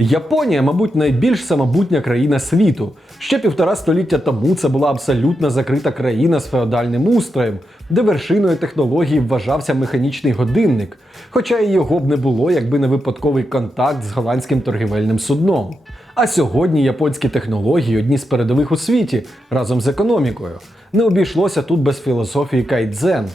Японія, мабуть, найбільш самобутня країна світу. Ще півтора століття тому це була абсолютно закрита країна з феодальним устроєм, де вершиною технології вважався механічний годинник, хоча і його б не було, якби не випадковий контакт з голландським торгівельним судном. А сьогодні японські технології одні з передових у світі разом з економікою. Не обійшлося тут без філософії кайдзен,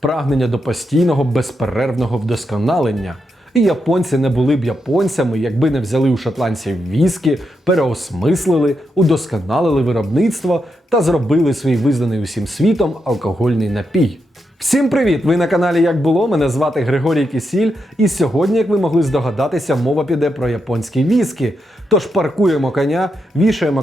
прагнення до постійного безперервного вдосконалення. І японці не були б японцями, якби не взяли у шотландців віскі, переосмислили, удосконалили виробництво та зробили свій визнаний усім світом алкогольний напій. Всім привіт! Ви на каналі Як було. Мене звати Григорій Кісіль, і сьогодні, як ви могли здогадатися, мова піде про японські віскі. Тож паркуємо коня, вішаємо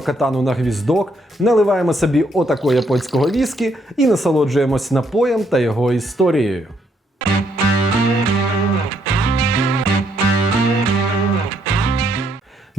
катану на гвіздок, наливаємо собі отако японського віскі і насолоджуємось напоєм та його історією.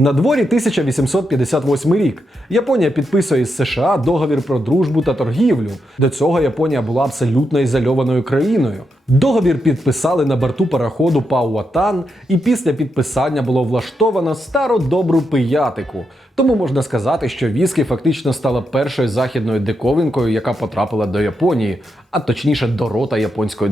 На дворі 1858 рік. Японія підписує з США договір про дружбу та торгівлю. До цього Японія була абсолютно ізольованою країною. Договір підписали на борту пароходу Пауатан, і після підписання було влаштовано стару добру пиятику. Тому можна сказати, що віскі фактично стала першою західною диковинкою, яка потрапила до Японії, а точніше до рота японської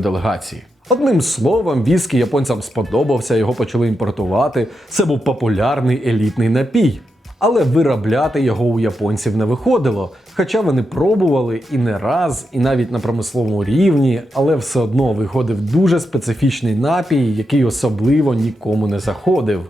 делегації. Одним словом, віскі японцям сподобався, його почали імпортувати. Це був популярний елітний напій. Але виробляти його у японців не виходило. Хоча вони пробували і не раз, і навіть на промисловому рівні, але все одно виходив дуже специфічний напій, який особливо нікому не заходив.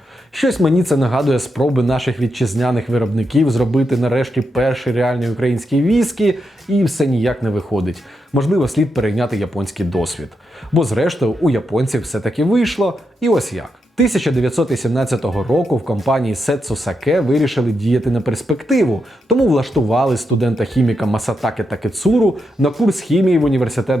Щось мені це нагадує спроби наших вітчизняних виробників зробити нарешті перший реальний український віскі, і все ніяк не виходить. Можливо, слід перейняти японський досвід. Бо зрештою у японців все-таки вийшло, і ось як. 1917 року в компанії Setsu Sake вирішили діяти на перспективу, тому влаштували студента-хіміка Масатаке Такецуру на курс хімії в університет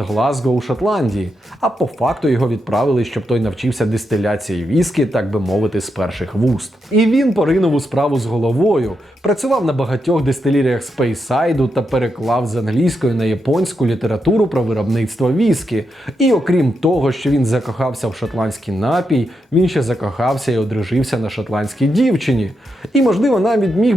Глазго у Шотландії. А по факту його відправили, щоб той навчився дистиляції віскі, так би мовити, з перших вуст. І він поринув у справу з головою, працював на багатьох дистилеріях Спейсайду та переклав з англійської на японську літературу про виробництво віскі. І окрім того, що він закохався в шотландський напій, він ще закохався і одружився на шотландській дівчині. І, можливо, навіть міг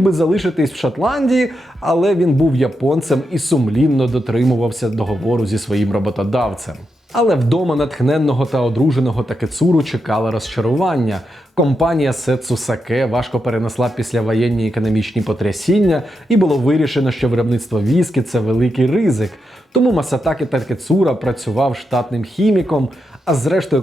би залишитись в Шотландії, але він був японцем і сумлінно дотримувався договору зі своїм роботодавцем. Але вдома натхненного та одруженого Такецуру чекало розчарування. Компанія Sake важко перенесла післявоєнні економічні потрясіння, і було вирішено, що виробництво віскі це великий ризик. Тому Масатаки Такецура працював штатним хіміком, а зрештою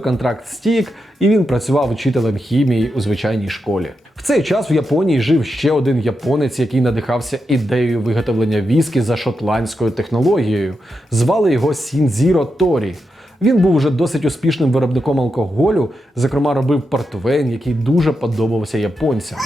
контракт стік, і він працював учителем хімії у звичайній школі. В цей час в Японії жив ще один японець, який надихався ідеєю виготовлення віскі за шотландською технологією. Звали його Сінзіро Торі. Він був вже досить успішним виробником алкоголю, зокрема робив портвейн, який дуже подобався японцям.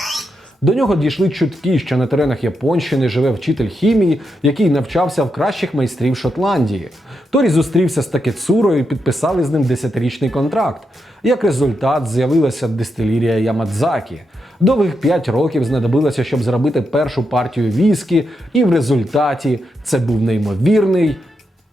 До нього дійшли чутки, що на теренах Японщини живе вчитель хімії, який навчався в кращих майстрів Шотландії. Торі зустрівся з Такецурою і підписали з ним 10-річний контракт. Як результат, з'явилася дистилірія Ямадзакі. Довгих 5 років знадобилося, щоб зробити першу партію віскі, і в результаті це був неймовірний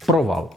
провал.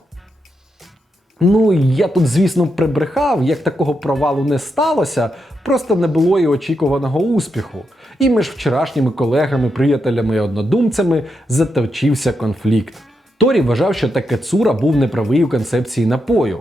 Ну, я тут, звісно, прибрехав, як такого провалу не сталося, просто не було і очікуваного успіху. І між вчорашніми колегами, приятелями і однодумцями затовчився конфлікт. Торі вважав, що Такецура був неправий у концепції напою.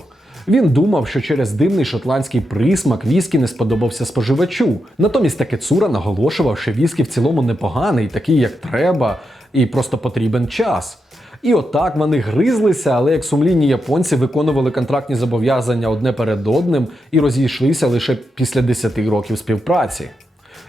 Він думав, що через дивний шотландський присмак віскі не сподобався споживачу. Натомість Такецура наголошував, що віскі в цілому непоганий, такий як треба, і просто потрібен час. І отак вони гризлися, але як сумлінні японці виконували контрактні зобов'язання одне перед одним і розійшлися лише після 10 років співпраці.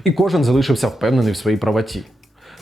І кожен залишився впевнений в своїй правоті.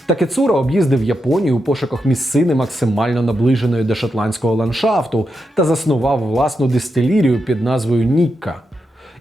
Такецура об'їздив Японію у пошуках місцини максимально наближеної до шотландського ландшафту та заснував власну дистилірію під назвою Нікка.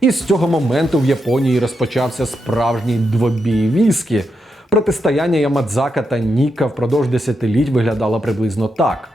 І з цього моменту в Японії розпочався справжній двобій віскі. Протистояння Ямадзака та Ніка впродовж десятиліть виглядало приблизно так.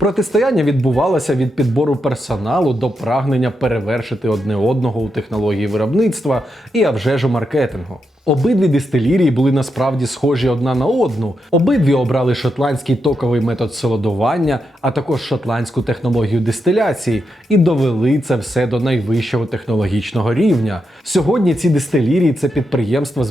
Протистояння відбувалося від підбору персоналу до прагнення перевершити одне одного у технології виробництва і а вже ж у маркетингу. Обидві дистилірії були насправді схожі одна на одну. Обидві обрали шотландський токовий метод солодування, а також шотландську технологію дистиляції, і довели це все до найвищого технологічного рівня. Сьогодні ці дистилірії це підприємства з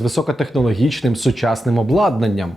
високотехнологічним сучасним обладнанням.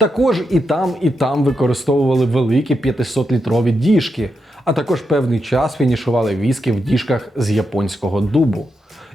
Також і там, і там використовували великі 500-літрові діжки, а також певний час фінішували віскі в діжках з японського дубу.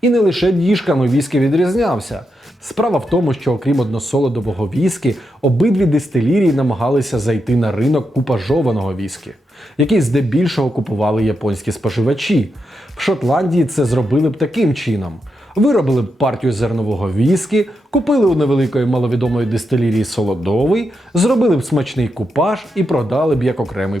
І не лише діжками віскі відрізнявся. Справа в тому, що окрім односолодового віскі, обидві дистилірії намагалися зайти на ринок купажованого віскі, який здебільшого купували японські споживачі. В Шотландії це зробили б таким чином. Виробили партію зернового віскі, купили у невеликої маловідомої дистилірії солодовий, зробили б смачний купаж і продали б як окремий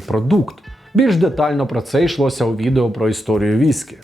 продукт. Більш детально про це йшлося у відео про історію віскі.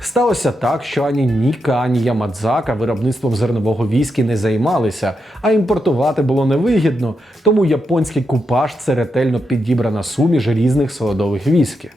Сталося так, що ані Ніка, ані Ямадзака виробництвом зернового віскі не займалися, а імпортувати було невигідно, тому японський купаж це ретельно підібрана суміш різних солодових віскі.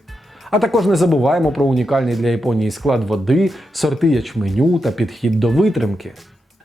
А також не забуваємо про унікальний для Японії склад води, сорти ячменю та підхід до витримки.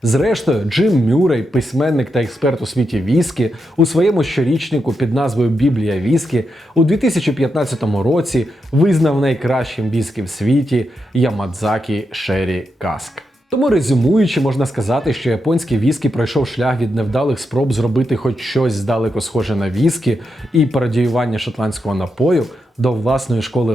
Зрештою, Джим Мюррей, письменник та експерт у світі віскі, у своєму щорічнику під назвою Біблія віскі у 2015 році визнав найкращим віскі в світі Ямадзакі Шері Каск. Тому резюмуючи, можна сказати, що японський віскі пройшов шлях від невдалих спроб зробити хоч щось здалеку схоже на віскі і пародіювання шотландського напою до власної школи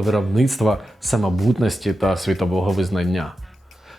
виробництва, самобутності та світового визнання.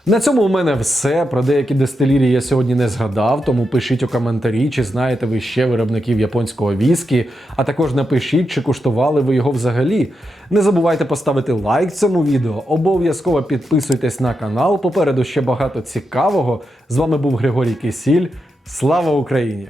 На цьому у мене все. Про деякі дистилірії я сьогодні не згадав, тому пишіть у коментарі, чи знаєте ви ще виробників японського віскі, а також напишіть, чи куштували ви його взагалі. Не забувайте поставити лайк цьому відео, обов'язково підписуйтесь на канал. Попереду ще багато цікавого. З вами був Григорій Кисіль. Слава Україні!